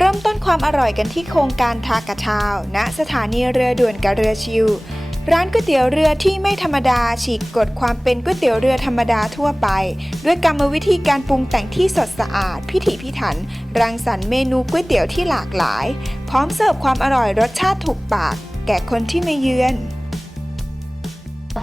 เริ่มต้นความอร่อยกันที่โครงการทากะชาว ณ สถานีเรือด่วนกะเรือชิว ร้านก๋วยเตี๋ยวเรือที่ไม่ธรรมดาฉีกกฎความเป็นก๋วยเตี๋ยวเรือธรรมดาทั่วไป ด้วยกรรมวิธีการปรุงแต่งที่สดสะอาด พิถีพิถัน รังสรรค์เมนูก๋วยเตี๋ยวที่หลากหลาย พร้อมเสิร์ฟความอร่อยรสชาติถูกปาก แก่คนที่มาเยือน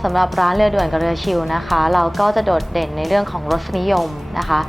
สำหรับร้านเรือด่วนกับเรือชิลนะคะ เราก็จะโดดเด่นในเรื่องของรสนิยมนะคะ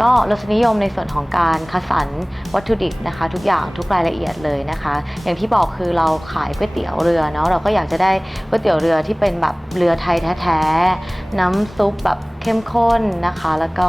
ก็รสนิยมในส่วนของการคัดสรรวัตถุดิบนะคะ ทุกอย่างทุกรายละเอียดเลยนะคะ อย่างที่บอกคือเราขายก๋วยเตี๋ยวเรือเนาะเราก็อยากจะได้ก๋วยเตี๋ยวเรือที่เป็นแบบเรือไทยแท้ๆน้ำซุปแบบเข้มข้นนะคะ แล้วก็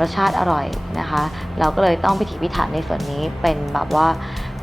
รสชาติอร่อยนะคะ เราก็เลยต้องพิถีพิถันในส่วนนี้เป็นแบบว่า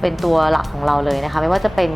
เป็นตัวหลักของเราเลยนะคะ ไม่ว่าจะเป็น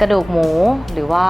กระดูกหมูหรือว่า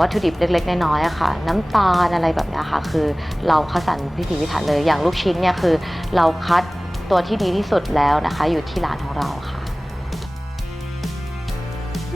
วัตถุดิบเล็ก ๆ น้อยๆอะค่ะ น้ำตาลอะไรแบบนี้ค่ะ คือเราคัดสรรพิถีพิถันเลยอย่างลูกชิ้นเนี่ยคือเราคัดตัวที่ดีที่สุดแล้วนะคะ อยู่ที่ร้านของเราค่ะ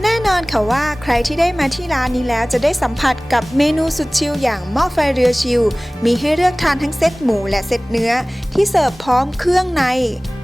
แน่นอนค่ะว่าใครที่ได้มาที่ร้านนี้แล้วจะได้สัมผัสกับเมนูสุดชิลอย่างหม้อไฟเรือชิล มีให้เลือกทานทั้งเซตหมูและเซตเนื้อ ที่เสิร์ฟพร้อมเครื่องใน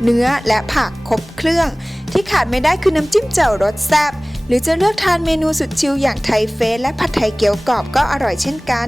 เนื้อและผักครบเครื่อง ที่ขาดไม่ได้คือน้ำจิ้มแจ่วรสแซ่บ หรือจะเลือกทานเมนูสุดชิลอย่างไทยเฟสและผัดไทยเกี๊ยวกรอบก็อร่อยเช่นกัน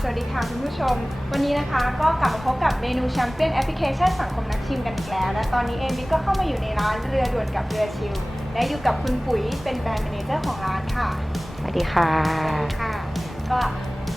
สวัสดีค่ะคุณผู้ชม วันนี้นะคะก็กลับมาพบกับเมนูแชมเปี้ยนแอปพลิเคชันสังคมนักชิมกันอีกแล้ว และตอนนี้เอมบิ๊กก็เข้ามาอยู่ในร้านเรือด่วนกับเรือชิลและอยู่กับคุณปุ๋ยเป็นแบรนด์แมเนเจอร์ของร้านค่ะสวัสดีค่ะค่ะ ก็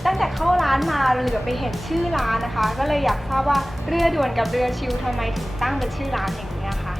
ตั้งแต่เข้าร้านมาเราเหลือไปเห็นชื่อร้านนะคะ ก็เลยอยากทราบว่าเรือด่วนกับเรือชิลทำไมถึงตั้งเป็นชื่อร้านอย่างนี้ยคะ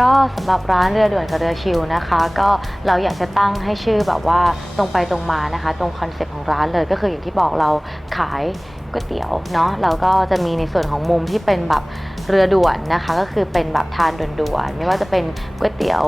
ก็สำหรับร้านเรือด่วนกับเรือชิลนะคะ ก็เราอยากจะตั้งให้ชื่อแบบว่าตรงไปตรงมานะคะ ตรงคอนเซ็ปต์ของร้านเลยก็คืออย่างที่บอกเราขายก๋วยเตี๋ยวเนาะเราก็จะมีในส่วนของมุมที่เป็นแบบเรือด่วนนะคะ ก็คือเป็นแบบทานด่วนๆไม่ว่าจะเป็นก๋วยเตี๋ยว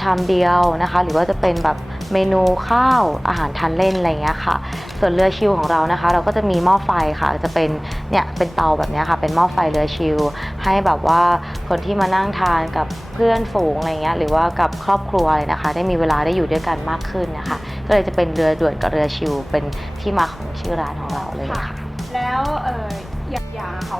ชามเดียวนะคะ หรือว่าจะเป็นแบบ เมนูข้าวอาหารทานเล่นอะไรเงี้ยค่ะ ส่วนเรือชิลของเรานะคะ เราก็จะมีหม้อไฟค่ะ จะเป็นเนี่ยเป็นเตาแบบเนี้ยค่ะ เป็นหม้อไฟเรือชิลให้แบบว่าคนที่มานั่งทานกับเพื่อนฝูงอะไรเงี้ยหรือว่ากับครอบครัวอะไรนะคะ ได้มีเวลาได้อยู่ด้วยกันมากขึ้นนะคะ ก็เลยจะเป็นเรือด่วนกับเรือชิลเป็นที่มาของชื่อร้านของเราเลยค่ะ แล้วเอออยากอยากค่ะ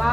ว่า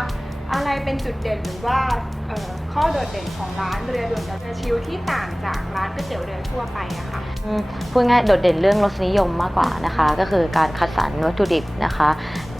อะไรเป็นจุดเด่นหรือว่าเอ่อข้อโดดเด่นของร้านเรือด่วนกับเรือชิลที่ต่างจากร้านก๋วยเตี๋ยวเรือทั่วไปอะค่ะอืมพูดง่ายโดดเด่นเรื่องรสนิยมมากกว่านะคะ ก็คือการคัดสรรวัตถุดิบนะคะ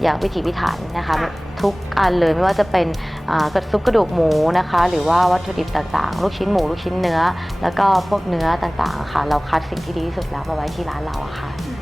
อย่างพิถีพิถันนะคะค่ะทุกอันเลยไม่ว่าจะเป็นอ่ากระซุปกระดูกหมูนะคะ หรือว่าวัตถุดิบต่างๆ ลูกชิ้นหมูลูกชิ้นเนื้อ แล้วก็พวกเนื้อต่างๆค่ะ เราคัดสิ่งที่ดีที่สุดแล้วมาไว้ที่ร้านเราอะค่ะอืมค่ะ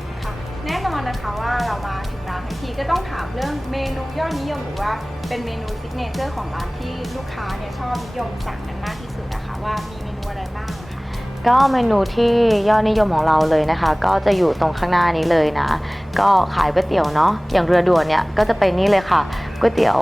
แน่นอนนะคะว่าเรามาถึงร้านทั้งทีก็ต้องถามเรื่องเมนูยอดนิยมหรือว่าเป็นเมนูซิกเนเจอร์ของร้านที่ลูกค้าเนี่ยชอบนิยมสั่งกันมากที่สุดนะคะว่ามีเมนูอะไรบ้างคะก็เมนูที่ยอดนิยมของเราเลยนะคะ ก็จะอยู่ตรงข้างหน้านี้เลยนะ ก็ขายก๋วยเตี๋ยวเนาะอย่างเรือด่วนเนี่ยก็จะเป็นนี่เลยค่ะก๋วยเตี๋ยว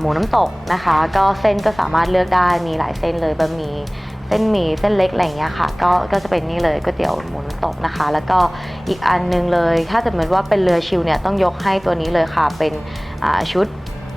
หมูน้ำตกนะคะ ก็เส้นก็สามารถเลือกได้มีหลายเส้นเลยบะหมี่ เส้นหมี่เส้นเล็กอะไรอย่างเงี้ยค่ะ ก็ก็จะเป็นนี่เลยก๋วยเตี๋ยวหมูน้ำตกนะคะ แล้วก็อีกอันนึงเลย ถ้าสมมติว่าเป็นเรือชิลเนี่ยต้องยกให้ตัวนี้เลยค่ะเป็นชุด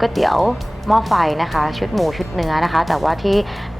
ก๋วยเตี๋ยวหม้อไฟนะคะ ชุดหมูชุดเนื้อนะคะ แต่ว่าที่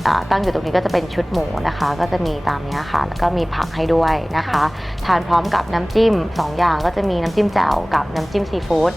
อ่าตั้งอยู่ตรงนี้ก็จะเป็นชุดหมูนะคะ ก็จะมีตามเนี้ยค่ะ แล้วก็มีผักให้ด้วยนะคะ ทานพร้อมกับน้ำจิ้ม 2 อย่างก็จะมีน้ำจิ้มแจ่วกับน้ำจิ้มซีฟู้ด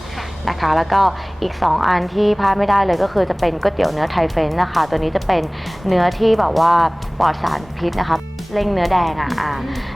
นะคะ แล้วก็อีก 2 อันที่พลาดไม่ได้เลยก็คือจะเป็นก๋วยเตี๋ยวเนื้อไทยเฟรนช์นะคะ ตัวนี้จะเป็นเนื้อที่แบบว่าปลอดสารพิษนะคะ เร่งเนื้อแดงอะอ่า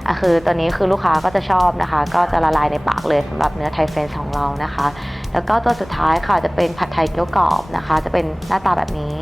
อะคือตัวนี้คือลูกค้าก็จะชอบนะคะ ก็จะละลายในปากเลยสำหรับเนื้อไทยเฟรนช์ของเรานะคะ แล้วก็ตัวสุดท้ายค่ะจะเป็นผัดไทยเกี๊ยวกรอบนะคะ จะเป็นหน้าตาแบบนี้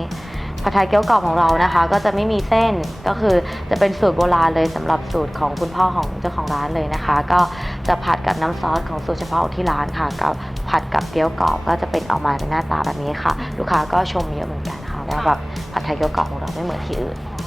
ผัดไทยเกี๊ยวกรอบของเรานะคะ ก็จะไม่มีเส้นก็คือจะเป็นสูตรโบราณเลยสำหรับสูตรของคุณพ่อของเจ้าของร้านเลยนะคะ ก็จะผัดกับน้ำซอสของสูตรเฉพาะของที่ร้านค่ะกับผัดกับเกี๊ยวกรอบก็จะเป็นออกมาเป็นหน้าตาแบบนี้ค่ะ ลูกค้าก็ชมเยอะเหมือนกันค่ะว่าแบบผัดไทยเกี๊ยวกรอบของเราไม่เหมือนที่อื่นค่ะ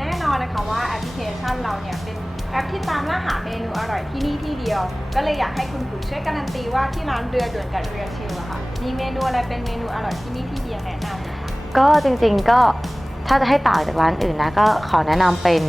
แน่นอนนะคะว่าแอปพลิเคชันเราเนี่ยเป็นแอปที่ตามล่าหาเมนูอร่อยที่นี่ที่เดียว ก็เลยอยากให้คุณปุ๋ยช่วยการันตีว่าที่ร้านเรือด่วนกับเรือชิลอะค่ะ มีเมนูอะไรเป็นเมนูอร่อยที่นี่ที่เดียวแนะนำนะคะก็จริงๆก็ถ้าจะให้ต่างจากร้านอื่นนะก็ขอแนะนำเป็น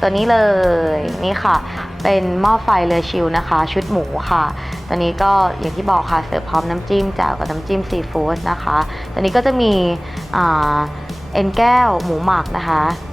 ตัวนี้เลยนี่ค่ะ เป็นหม้อไฟเรือชิลนะคะ ชุดหมูค่ะ ตัวนี้ก็อย่างที่บอกค่ะเสิร์ฟพร้อมน้ำจิ้มแจ่วกับน้ำจิ้มซีฟู้ดนะคะ ตัวนี้ก็จะมีอ่าเอ็นแก้วหมูหมักนะคะอ่า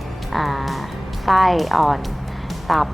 ไส้อ่อนตับ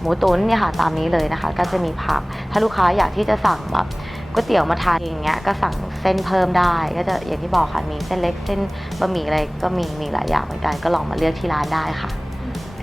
หมูตุ๋นเนี่ยค่ะตามนี้เลยนะคะ ก็จะมีผัก ถ้าลูกค้าอยากที่จะสั่งแบบก๋วยก๋วยเตี๋ยวมาทานอย่างเงี้ยก็สั่งเส้นเพิ่มได้ ก็จะอย่างที่บอกค่ะมีเส้นเล็กเส้นบะหมี่อะไรก็มีมีหลายอย่างเหมือนกันก็ลองมาเลือกที่ร้านได้ค่ะ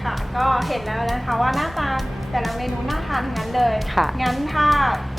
ค่ะ ก็เห็นแล้วนะคะว่าหน้าตาแต่ละเมนูน่าทานทั้งนั้นเลยค่ะงั้นถ้า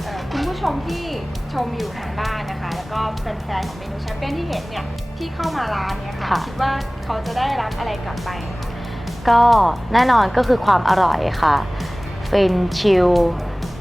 เอ่อคุณผู้ช มที่ชมอยู่ทางบ้านนะคะ แล้วก็เป็นแฟนของเมนูแชมเปี้ยนที่เห็นเนี่ยที่เข้ามาร้านเนี่ยค่ะ ค่ะ คิดว่าเขาจะได้รับอะไรกลับไปคะก็แน่นอนก็คือความอร่อยค่ะฟินชิล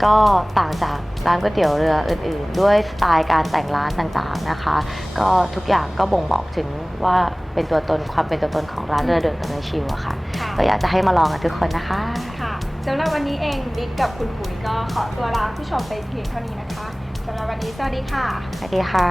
ก็ต่างจากร้านก๋วยเตี๋ยวเรืออื่นๆ ด้วยสไตล์การแต่งร้านต่างๆนะคะ ก็ทุกอย่างก็บ่งบอกถึงว่าเป็นตัวตนความเป็นตัวตนของร้านเรือเดือดกับเรือชิลอะค่ะ ค่ะก็อยากจะให้มาลองกันทุกคนนะคะ ค่ะ สำหรับวันนี้เองบิ๊กกับคุณปุ๋ยก็ขอตัวลาผู้ชมไปเพียงเท่านี้นะคะสำหรับวันนี้สวัสดีค่ะ สวัสดีค่ะ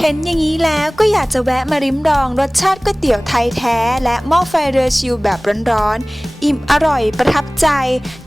เห็นอย่างนี้แล้วก็อยากจะแวะมาริมลองรสชาติก๋วยเตี๋ยวไทยแท้ และหม้อไฟเรือชิวแบบร้อนๆ อิ่มอร่อยประทับใจ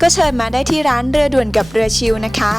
ก็เชิญมาได้ที่ร้านเรือด่วนกับเรือชิวนะคะ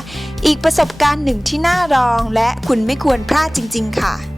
อีกประสบการณ์หนึ่งที่น่ารองและคุณไม่ควรพลาดจริง ๆ ค่ะ